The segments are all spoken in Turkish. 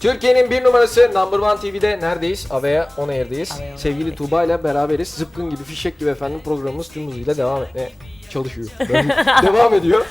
Türkiye'nin bir numarası Number One TV'de neredeyiz? Avea On Air'deyiz. Avea On Sevgili Air'deyiz. Tuğba ile beraberiz. Zıpkın gibi, fişek gibi efendim programımız tüm hızıyla devam etmeye çalışıyor. devam ediyor.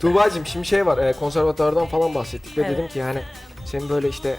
Tuğba'cığım şimdi şey var, e, konservatuardan falan bahsettik ve Evet. dedim ki yani senin böyle işte e,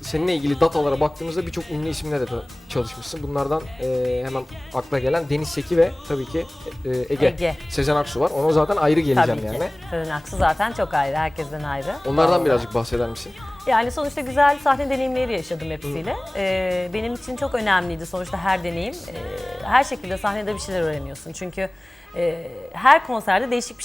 seninle ilgili datalara baktığımızda birçok ünlü isimle de çalışmışsın. Bunlardan e, hemen akla gelen Deniz Seki ve tabii ki e, Ege. Ege. Sezen Aksu var. Ona zaten ayrı geleceğim Tabii yani. ki. Sezen Aksu zaten çok ayrı, herkesten ayrı. Onlardan Vallahi. birazcık bahseder misin? Yani sonuçta güzel sahne deneyimleri yaşadım hepsiyle. Ee, benim için çok önemliydi sonuçta her deneyim. Ee, her şekilde sahnede bir şeyler öğreniyorsun. Çünkü e, her konserde değişik bir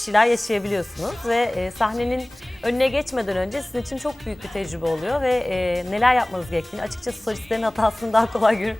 şeyler yaşayabiliyorsunuz ve e, sahnenin önüne geçmeden önce sizin için çok büyük bir tecrübe oluyor ve e, neler yapmanız gerektiğini açıkçası solistlerin hatasını daha kolay görüp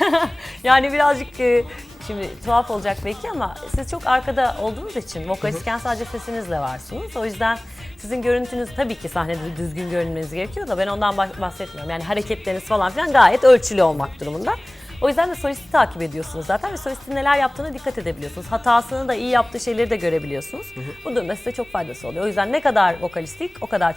yani birazcık e, şimdi tuhaf olacak belki ama siz çok arkada olduğunuz için vokalistken sadece sesinizle varsınız. O yüzden sizin görüntünüz tabii ki sahnede düzgün görünmeniz gerekiyor da ben ondan bah- bahsetmiyorum. Yani hareketleriniz falan filan gayet ölçülü olmak durumunda. O yüzden de solisti takip ediyorsunuz zaten ve solistin neler yaptığına dikkat edebiliyorsunuz. Hatasını da iyi yaptığı şeyleri de görebiliyorsunuz. Bu durumda size çok faydası oluyor. O yüzden ne kadar vokalistik o kadar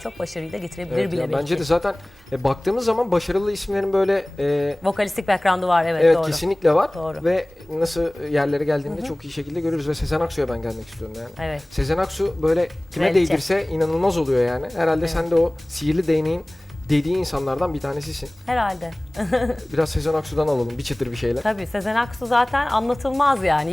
çok başarıyı da getirebilir Evet, bile ya belki. bence de zaten e, baktığımız zaman başarılı isimlerin böyle e, Vokalistik background'u var evet, evet doğru. kesinlikle var Doğru. ve nasıl yerlere geldiğinde çok iyi şekilde görürüz ve Sezen Aksu'ya ben gelmek istiyorum yani. Evet. Sezen Aksu böyle kime Kraliçe. değdirse inanılmaz oluyor yani. Herhalde sen de o sihirli değneğin dediği insanlardan bir tanesisin. Herhalde. Biraz Sezen Aksu'dan alalım bir çıtır bir şeyler. Tabii Sezen Aksu zaten anlatılmaz yani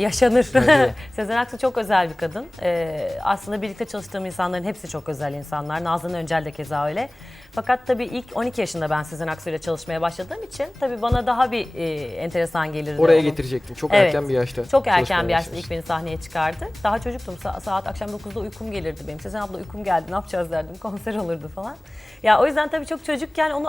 yaşanır. Bence. Sezen Aksu çok özel bir kadın. Ee, aslında birlikte çalıştığım insanların hepsi çok özel insanlar. Nazan Öncel de keza öyle. Fakat tabii ilk 12 yaşında ben Sezen Aksu ile çalışmaya başladığım için tabii bana daha bir e, enteresan gelirdi. Oraya onun. getirecektim. Çok Evet. erken bir yaşta. Çok erken bir yaşta ilk beni sahneye çıkardı. Daha çocuktum. Sa- saat akşam 9'da uykum gelirdi benim. Sezen abla uykum geldi ne yapacağız derdim. Konser olurdu falan. Ya o yüzden tabii çok çocukken onu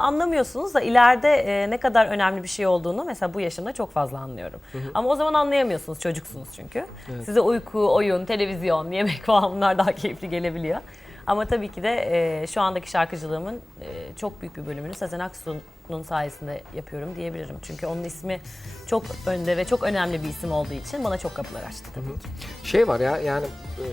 anlamıyorsunuz da ileride e, ne kadar önemli bir şey olduğunu mesela bu yaşımda çok fazla anlıyorum. Ama o zaman anlayamıyorsunuz çocuksunuz çünkü. Size uyku, oyun, televizyon, yemek falan bunlar daha keyifli gelebiliyor. Ama tabii ki de e, şu andaki şarkıcılığımın e, çok büyük bir bölümünü Sezen Aksu'nun sayesinde yapıyorum diyebilirim. Çünkü onun ismi çok önde ve çok önemli bir isim olduğu için bana çok kapılar açtı tabii ki. Şey var ya yani e,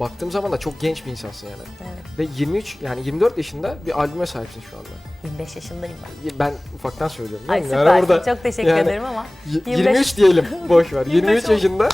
baktığım zaman da çok genç bir insansın yani. Evet. Ve 23 yani 24 yaşında bir albüme sahipsin şu anda. 25 yaşındayım ben. Ben ufaktan söylüyorum. Ay mi? Yani süpersin. orada çok teşekkür yani ederim ama. y- 25 23 diyelim boş ver. 25 23 oldu. yaşında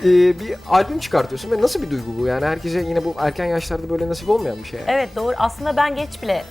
e, bir albüm çıkartıyorsun ve nasıl bir duygu bu? Yani herkese yine bu erken yaşlarda böyle nasip olmayan bir şey. Yani. Evet doğru. Aslında ben geç bile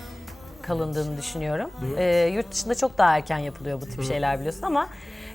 kalındığını düşünüyorum. Ee, yurt dışında çok daha erken yapılıyor bu tip şeyler biliyorsun ama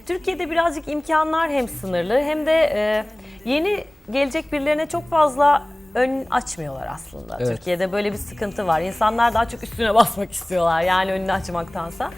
Türkiye'de birazcık imkanlar hem sınırlı hem de e, yeni gelecek birilerine çok fazla ön açmıyorlar aslında. Evet. Türkiye'de böyle bir sıkıntı var. İnsanlar daha çok üstüne basmak istiyorlar yani önünü açmaktansa.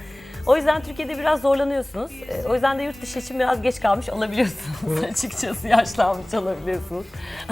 O yüzden Türkiye'de biraz zorlanıyorsunuz. Ee, o yüzden de yurt dışı için biraz geç kalmış olabiliyorsunuz açıkçası. Yaşlanmış olabiliyorsunuz.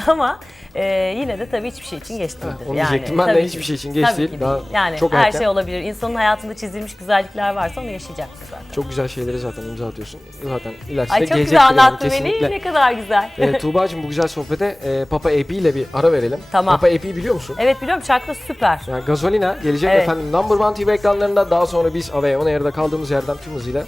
Ama e, yine de tabii hiçbir şey için geç değildir. onu diyecektim. Ben de tabii hiçbir ki- şey için geç tabii değil. ki Daha Yani çok her erken. şey olabilir. İnsanın hayatında çizilmiş güzellikler varsa onu yaşayacaksın zaten. Çok güzel şeyleri zaten imza atıyorsun. Zaten ilerisi Ay çok gelecektir güzel yani, anlattın beni. kesinlikle. Ne kadar güzel. E, Tuğba'cığım bu güzel sohbete e, Papa AP ile bir ara verelim. Tamam. Papa AP'yi biliyor musun? Evet biliyorum şarkı süper. Yani Gazolina gelecek Evet. efendim Number One TV ekranlarında daha sonra biz Avea On Air'da kaldığımız yerden tüm hızıyla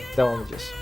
devam edeceğiz.